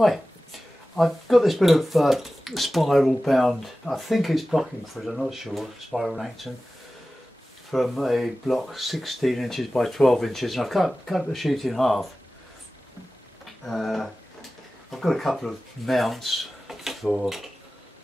Hi, I've got this bit of uh, spiral bound, I think it's Bockingford, I'm not sure, spiral Acton, from a block 16 inches by 12 inches, and I've cut, cut the sheet in half. Uh, I've got a couple of mounts for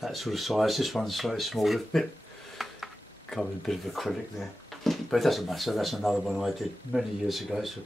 that sort of size. This one's slightly smaller, a bit covered a bit of acrylic there, but it doesn't matter. That's another one I did many years ago, so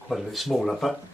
quite a bit smaller. But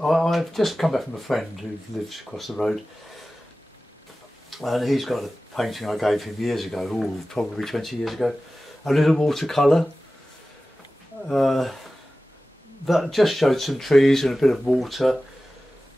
I've just come back from a friend who lives across the road, and he's got a painting I gave him years ago, oh, probably 20 years ago, a little watercolour. Uh, that just showed some trees and a bit of water,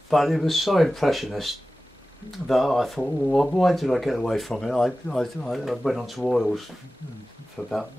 but it was so impressionist that I thought, well, why did I get away from it? I, I, I went on to oils for about,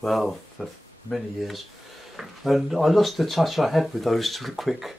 well, for many years, and I lost the touch I had with those sort of quick,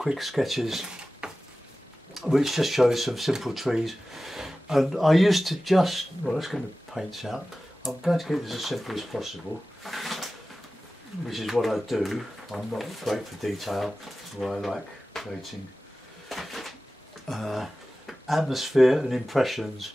quick sketches, which just shows some simple trees. And I used to just, well, let's get the paints out. I'm going to keep this as simple as possible which is what I do. I'm not great for detail, so I like creating uh, atmosphere and impressions.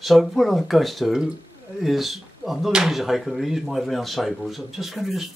So what I'm going to do is, I'm not going to use a hake, I'm going to use my round sables. I'm just going to just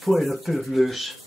put in a bit of loose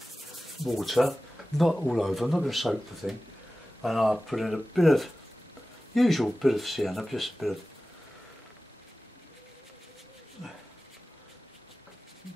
water, not all over, I'm not going to soak the thing. And I'll put in a bit of, usual bit of sienna, just a bit of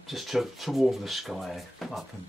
just to, to warm the sky up and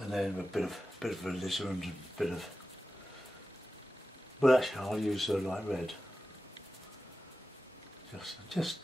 and then a bit of bit of alizarin and a bit of but actually I'll use the light red just just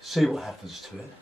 see what happens to it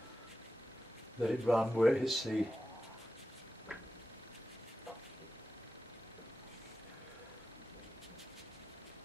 let it ran where it hits the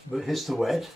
but hits the wet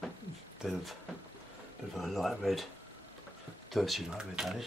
bit of bit of a light red, dirty light red that is.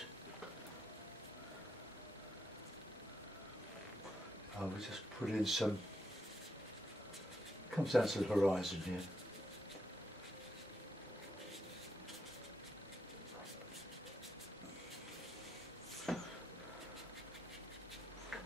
I will just put in some, comes down to the horizon here.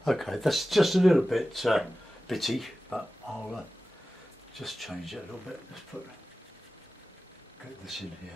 Okay, that's just a little bit uh, bitty, but I'll uh, just change it a little bit. Let's put get this in here.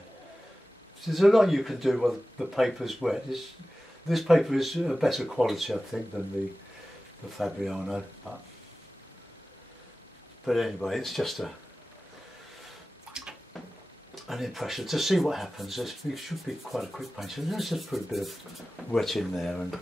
There's a lot you can do while the paper's wet. This, this paper is a better quality, I think, than the, the Fabriano. But, but anyway, it's just a an impression to see what happens. This should be quite a quick painting. Let's just put a bit of wet in there and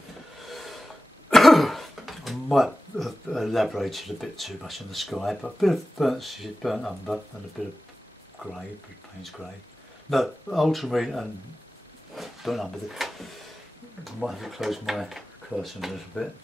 I might have elaborated a bit too much on the sky, but a bit of burnt, burnt umber and a bit of grey, Payne's grey. No, ultramarine and burnt umber. I might have to close my cursor a little bit.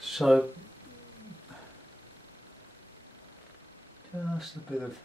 So, just a bit of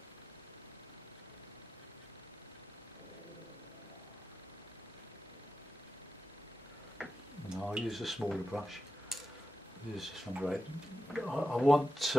I'll use a smaller brush. This one great. I, I want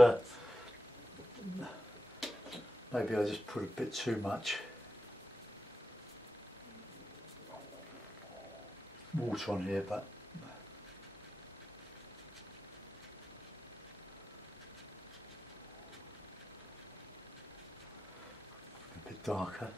maybe I just put a bit too much water on here but a bit darker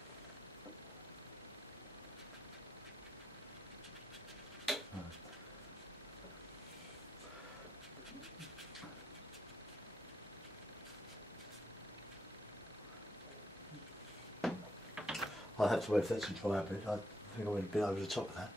I'll have to wait for that to dry a bit. I think I went a bit over the top of that.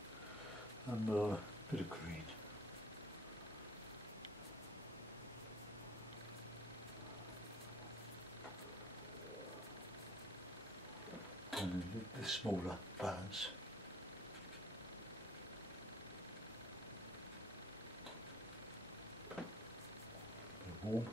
And uh, a bit of green. And the smaller balance. warm.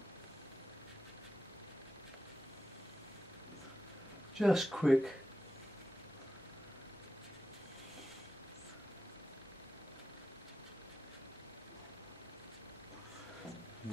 Just quick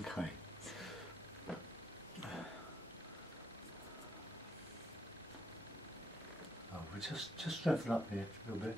Okay. Oh, we just just strengthen up here a little bit.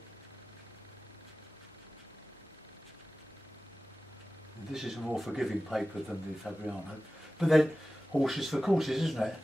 This is a more forgiving paper than the Fabriano. But then, horses for courses, isn't it?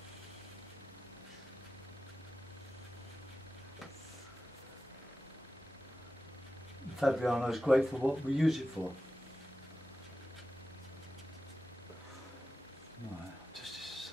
Fabriano is great for what we use it for. Right,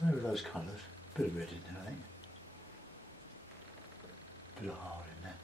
some of those colours. Bit of red in there, I think. Bit of hard in there.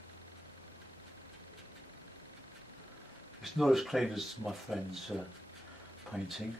It's not as clean as my friend's uh, painting.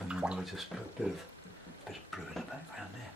And then I just put a bit of bit of blue in the background there.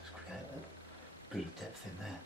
Just create a bit of depth in there.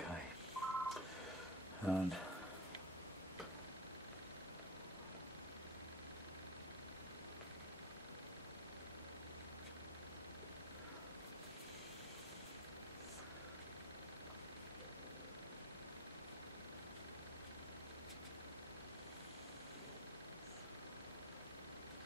Okay. And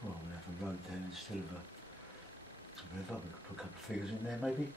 well, we'll have a road there instead of a river. We could put a couple of figures in there maybe.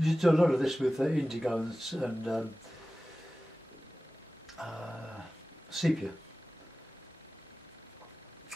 Used do a lot of this with uh, indigo and, and um, uh, sepia.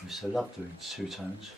I used to love doing two tones.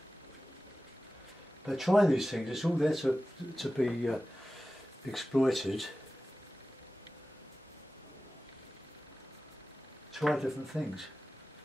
But try these things, it's all there to, to be uh, exploited. Try different things,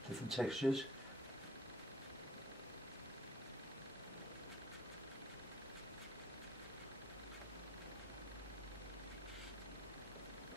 different textures.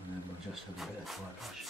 And then we'll just have a bit of brush.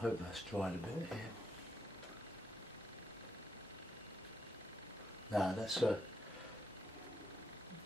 Hope that's dried a bit here. Now that's uh,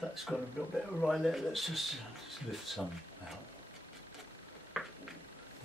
that's got a little bit of right there. Let's just, just lift some out.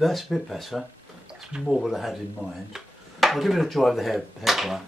That's a bit better. It's more what I had in mind. I'll give it a dry with the hair dryer.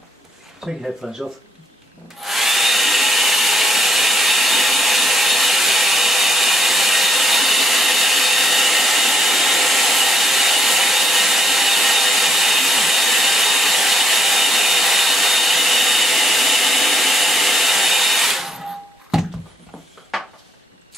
Take your headphones off.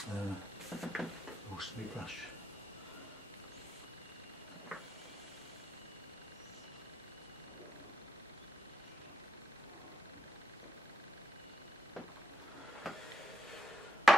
Uh, lost brush.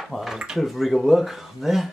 Well, a bit of rigger work on there,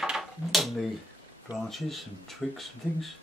on the branches and twigs and things.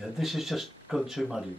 Yeah, this has just gone too muddy,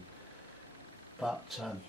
but um,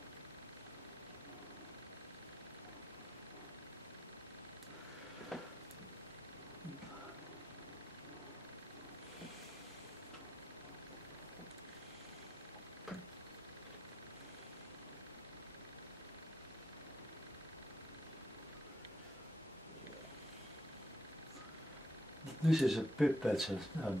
this is a bit better um,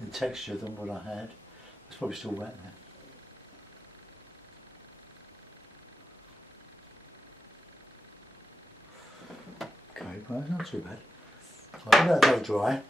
in texture than what I had. It's probably still wet there. Okay, well, it's not too bad. I'll let that dry.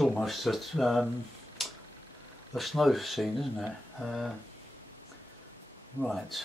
It's almost a, um, a snow scene, isn't it? Uh, right.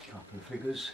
Couple of figures.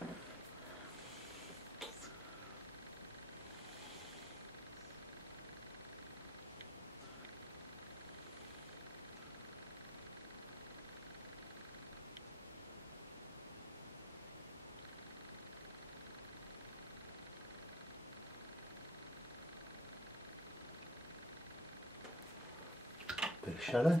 Shadow.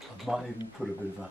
I might even put a bit of a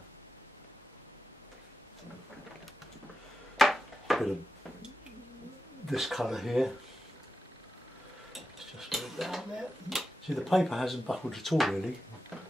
bit of this colour here. Let's just put it down there. See the paper hasn't buckled at all really,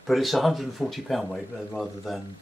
but it's 140 pound weight rather than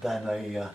than a uh,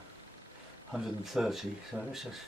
130. So let's just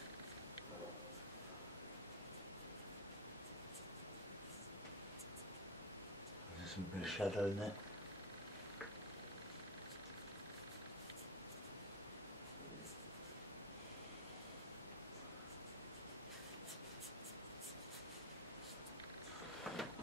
there.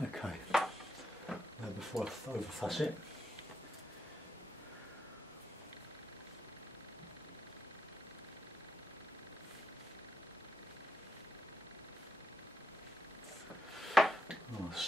Okay, now before I overfuss it.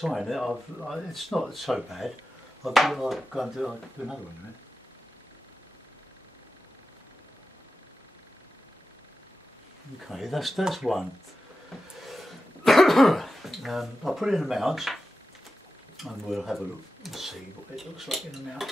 Oh, sorry, I've, I, it's not so bad. I'll, I'll go do, I'll do another one. Okay, that's that's one. um, I'll put it in a mount and we'll have a look and see what it looks like in a mount.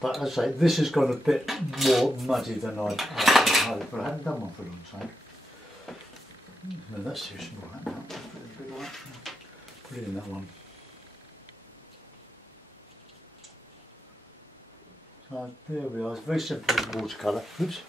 But as I say, this has gone a bit more muddy than I, I had, but I haven't done one for a long time. No, that's too small, that mount. Put it in a big one. Put it in that one. So there we are, it's very simple watercolour. Oops.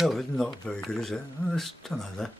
No, it's not, very good, is it? Let's, don't know that.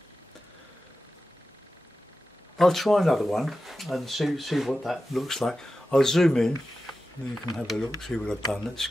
I'll try another one and see see what that looks like. I'll zoom in. You can have a look, see what I've done. Let's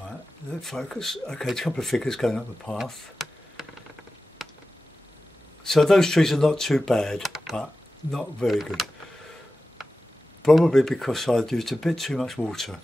right, focus. Okay, a couple of figures going up the path. So those trees are not too bad, but not very good. Probably because I used a bit too much water.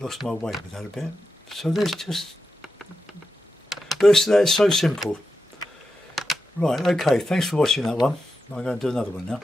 Lost my way with that a bit. So there's just, but it's, that's so simple. Right, okay, thanks for watching that one. I'm going to do another one now.